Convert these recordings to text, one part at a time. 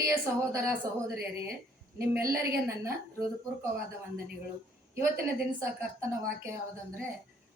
ಪ್ರಿಯ ಸಹೋದರ ಸಹೋದರಿಯರೇ, ನಿಮ್ಮೆಲ್ಲರಿಗೆ ನನ್ನ ಹೃದಯಪೂರ್ವಕವಾದ ವಂದನೆಗಳು. ಇವತ್ತಿನ ದಿನಸ ಕರ್ತನ ವಾಕ್ಯ ಯಾವುದಂದ್ರೆ,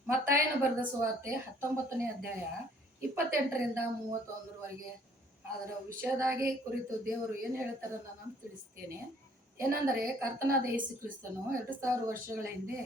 ಮತ್ತಾಯನ ಬರೆದ ಸುವಾರ್ತೆ ಹತ್ತೊಂಬತ್ತನೇ ಅಧ್ಯಾಯ ಇಪ್ಪತ್ತೆಂಟರಿಂದ ಮೂವತ್ತೊಂದರವರೆಗೆ. ಅದರ ವಿಷಯದಾಗಿ ಕುರಿತು ದೇವರು ಏನು ಹೇಳ್ತಾರೆ ನಾನು ತಿಳಿಸ್ತೇನೆ. ಏನೆಂದರೆ, ಕರ್ತನಾದ ಯೇಸು ಕ್ರಿಸ್ತನು ಎರಡು ಸಾವಿರ ವರ್ಷಗಳ ಹಿಂದೆ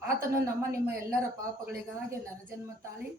ಆತನು ನಮ್ಮ ನಿಮ್ಮ ಎಲ್ಲರ ಪಾಪಗಳಿಗಾಗಿ ನರಜನ್ಮ ತಾಳಿ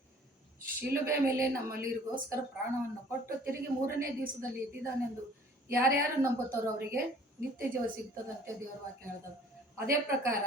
ಶಿಲುಬೆ ಮೇಲೆ ನಮ್ಮಲ್ಲಿರಿಗೋಸ್ಕರ ಪ್ರಾಣವನ್ನು ಕೊಟ್ಟು ತಿರುಗಿ ಮೂರನೇ ದಿವಸದಲ್ಲಿ ಎದ್ದಿದ್ದಾನೆಂದು ಯಾರ್ಯಾರು ನಂಬುತ್ತಾರೋ ಅವರಿಗೆ ನಿತ್ಯ ಜೀವ ಸಿಗ್ತದಂತೆ ದೇವರ ವಾಕ್ಯ ಹೇಳಿದರು ಅದೇ ಪ್ರಕಾರ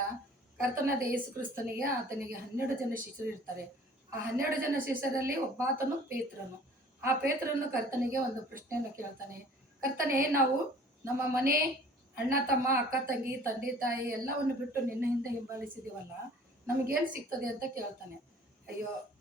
ಕರ್ತನಾದ ಯೇಸು ಕ್ರಿಸ್ತನಿಗೆ ಆತನಿಗೆ ಹನ್ನೆರಡು ಜನ ಶಿಷ್ಯರು ಇರ್ತಾರೆ. ಆ ಹನ್ನೆರಡು ಜನ ಶಿಷ್ಯರಲ್ಲಿ ಒಬ್ಬಾತನು ಪೇತ್ರನು. ಆ ಪೇತ್ರನು ಕರ್ತನಿಗೆ ಒಂದು ಪ್ರಶ್ನೆಯನ್ನು ಕೇಳ್ತಾನೆ. ಕರ್ತನೆ, ನಾವು ನಮ್ಮ ಮನೆ, ಅಣ್ಣ, ತಮ್ಮ, ಅಕ್ಕ, ತಂಗಿ, ತಂದೆ, ತಾಯಿ ಎಲ್ಲವನ್ನು ಬಿಟ್ಟು ನಿನ್ನ ಹಿಂದೆ ಹಿಂಬಾಲಿಸಿದೀವಲ್ಲ, ನಮಗೇನು ಸಿಗ್ತದೆ ಅಂತ ಕೇಳ್ತಾನೆ. ಅಯ್ಯೋ,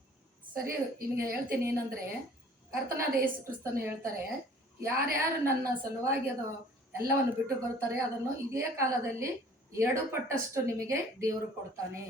ಸರಿ, ನಿನಗೆ ಹೇಳ್ತೀನಿ ಏನಂದರೆ, ಕರ್ತನಾದ ಯೇಸು ಕ್ರಿಸ್ತನು ಹೇಳ್ತಾರೆ ಯಾರ್ಯಾರು ನನ್ನ ಸಲುವಾಗಿ ಅದು ಎಲ್ಲವನ್ನು ಬಿಟ್ಟು ಬರ್ತಾರೆ ಅದನ್ನು ಇದೇ ಕಾಲದಲ್ಲಿ ಎರಡು ಪಟ್ಟಷ್ಟು ನಿಮಗೆ ದೇವರು ಕೊಡ್ತಾನೆ.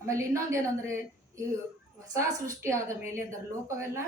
ಆಮೇಲೆ ಇನ್ನೊಂದು ಏನಂದರೆ ಈ ಹೊಸ ಸೃಷ್ಟಿ ಆದ ಮೇಲೆ ಅದರ ಲೋಕವೆಲ್ಲ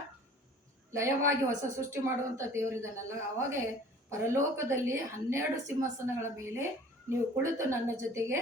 ಲಯವಾಗಿ ಹೊಸ ಸೃಷ್ಟಿ ಮಾಡುವಂಥ ದೇವರಿದ್ದಾನಲ್ಲ ಅವಾಗೆ ಪರಲೋಕದಲ್ಲಿ ಹನ್ನೆರಡು ಸಿಂಹಾಸನಗಳ ಮೇಲೆ ನೀವು ಕುಳಿತು ನನ್ನ ಜೊತೆಗೆ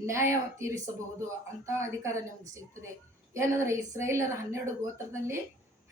ನ್ಯಾಯ ತೀರಿಸಬಹುದು ಅಂತ ಅಧಿಕಾರ ನಿಮಗೆ ಸಿಗ್ತದೆ. ಏನಂದರೆ ಇಸ್ರೇಲರ ಹನ್ನೆರಡು ಗೋತ್ರದಲ್ಲಿ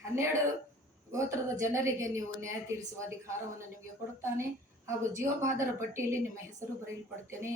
ಹನ್ನೆರಡು ಗೋತ್ರದ ಜನರಿಗೆ ನೀವು ನ್ಯಾಯ ತೀರಿಸುವ ಅಧಿಕಾರವನ್ನು ನಿಮಗೆ ಕೊಡುತ್ತಾನೆ. ಹಾಗೂ ಜೀವಬಾಧರ ಪಟ್ಟಿಯಲ್ಲಿ ನಿಮ್ಮ ಹೆಸರು ಬರೆಯಲ್ಪಡ್ತೇನೆ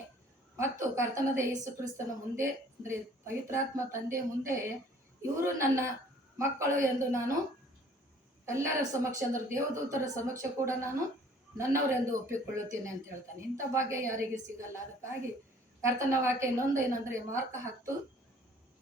ಮತ್ತು ಕರ್ತನದ ಯೇಸು ಕ್ರಿಸ್ತನ ಮುಂದೆ, ಅಂದರೆ ಪವಿತ್ರಾತ್ಮ ತಂದೆ ಮುಂದೆ, ಇವರು ನನ್ನ ಮಕ್ಕಳು ಎಂದು ನಾನು ಎಲ್ಲರ ಸಮಕ್ಷ, ಅಂದರೆ ದೇವದೂತರ ಸಮಕ್ಷ ಕೂಡ ನಾನು ನನ್ನವರೆಂದು ಒಪ್ಪಿಕೊಳ್ಳುತ್ತೇನೆ ಅಂತ ಹೇಳ್ತಾನೆ. ಇಂಥ ಭಾಗ್ಯ ಯಾರಿಗೆ ಸಿಗಲ್ಲ. ಅದಕ್ಕಾಗಿ ಕರ್ತನ ವಾಕ್ಯ ಇನ್ನೊಂದು ಏನಂದರೆ ಮಾರ್ಕ ಹತ್ತು,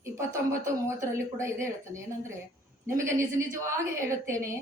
ಇಪ್ಪತ್ತೊಂಬತ್ತು, ಮೂವತ್ತರಲ್ಲಿ ಕೂಡ ಇದೇ ಹೇಳ್ತಾನೆ. ಏನಂದರೆ ನಿಮಗೆ ನಿಜ ನಿಜವಾಗಿ ಹೇಳುತ್ತೇನೆ,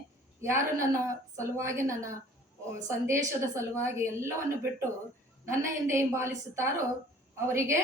ಯಾರು ನನ್ನ ಸಲುವಾಗಿ, ನನ್ನ ಸಂದೇಶದ ಸಲುವಾಗಿ ಎಲ್ಲವನ್ನು ಬಿಟ್ಟು ನನ್ನ ಹಿಂದೆ ಹಿಂಬಾಲಿಸುತ್ತಾರೋ ಅವರಿಗೆ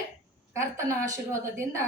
ಕರ್ತನ ಆಶೀರ್ವಾದದಿಂದ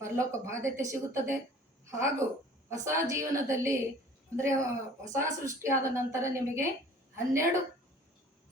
ಪರಲೋಕ ಬಾಧ್ಯತೆ ಸಿಗುತ್ತದೆ. ಹಾಗೂ ಹೊಸ ಜೀವನದಲ್ಲಿ, ಅಂದರೆ ಹೊಸ ಸೃಷ್ಟಿಯಾದ ನಂತರ ನಿಮಗೆ ಹನ್ನೆರಡು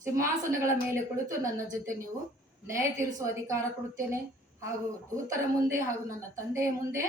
ಸಿಂಹಾಸನಗಳ ಮೇಲೆ ಕುಳಿತು ನನ್ನ ಜೊತೆ ನೀವು ನ್ಯಾಯ ತೀರಿಸುವ ಅಧಿಕಾರ ಕೊಡುತ್ತೇನೆ. ಹಾಗೂ ದೂತರ ಮುಂದೆ ಹಾಗೂ ನನ್ನ ತಂದೆಯ ಮುಂದೆ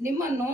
ನಿಮ್ಮನ್ನು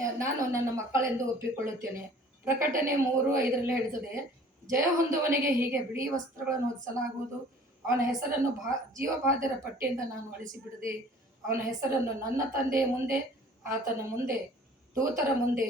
ನಾನು ನನ್ನ ಮಕ್ಕಳೆಂದು ಒಪ್ಪಿಕೊಳ್ಳುತ್ತೇನೆ. ಪ್ರಕಟಣೆ ಮೂರು ಐದರಲ್ಲಿ ಹೇಳ್ತದೆ ಜಯ ಹೊಂದುವನಿಗೆ ಹೀಗೆ ಬಿಳಿ ವಸ್ತ್ರಗಳನ್ನು ಹೊದಿಸಲಾಗುವುದು. ಅವನ ಹೆಸರನ್ನು ಭಾ, ಜೀವಬಾಧ್ಯರ ಪಟ್ಟಿಯಿಂದ ನಾನು ಅಳಿಸಿಬಿಡದೆ, ಅವನ ಹೆಸರನ್ನು ನನ್ನ ತಂದೆಯ ಮುಂದೆ, ಆತನ ಮುಂದೆ, ದೂತರ ಮುಂದೆ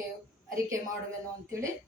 ಅರಿಕೆ ಮಾಡುವೆನು ಅಂತೇಳಿ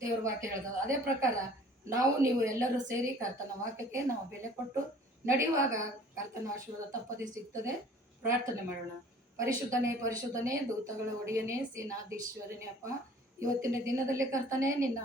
ದೇವ್ರ ವಾಕ್ಯ ಹೇಳ್ತದೆ. ಅದೇ ಪ್ರಕಾರ ನಾವು, ನೀವು ಎಲ್ಲರೂ ಸೇರಿ ಕರ್ತನ ವಾಕ್ಯಕ್ಕೆ ನಾವು ಬೆಲೆ ಕೊಟ್ಟು ನಡೆಯುವಾಗ ಕರ್ತನ ಆಶೀರ್ವಾದ ತಪ್ಪದೇ ಸಿಗ್ತದೆ. ಪ್ರಾರ್ಥನೆ ಮಾಡೋಣ. ಪರಿಶುದ್ಧನೇ ಪರಿಶುದ್ಧನೇ, ದೂತಗಳ ಒಡೆಯನೇ, ಸೇನಾಧೀಶ್ವರನೇ, ಅಪ್ಪ. ಇವತ್ತಿನ ದಿನದಲ್ಲಿ ಕರ್ತನೇ, ನಿನ್ನ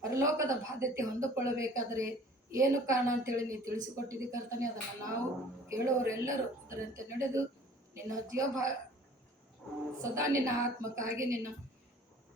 ಪರಲೋಕದ ಬಾಧ್ಯತೆ ಹೊಂದಿಕೊಳ್ಳಬೇಕಾದರೆ ಏನು ಕಾರಣ ಅಂತೇಳಿ ನೀವು ತಿಳಿಸಿಕೊಟ್ಟಿದ್ದಿ ಕರ್ತನೆ. ಅದನ್ನು ನಾವು ಕೇಳುವವರೆಲ್ಲರೂ ಅದರಂತೆ ನಡೆದು ನಿನ್ನ ಜೀವಭಾ ಸದಾ ನಿನ್ನ ಆತ್ಮಕ್ಕಾಗಿ, ನಿನ್ನ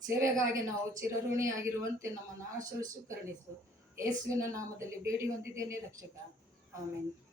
ಸೇವೆಗಾಗಿ ನಾವು ಚಿರಋಣಿಯಾಗಿರುವಂತೆ ನಮ್ಮನ್ನು ಆಶ್ರಯಿಸು ಕರುಣಿಸು. ಯೇಸುವಿನ ನಾಮದಲ್ಲಿ ಬೇಡಿ ಹೊಂದಿದ್ದೇನೆ, ರಕ್ಷಕ. ಆಮೇಲೆ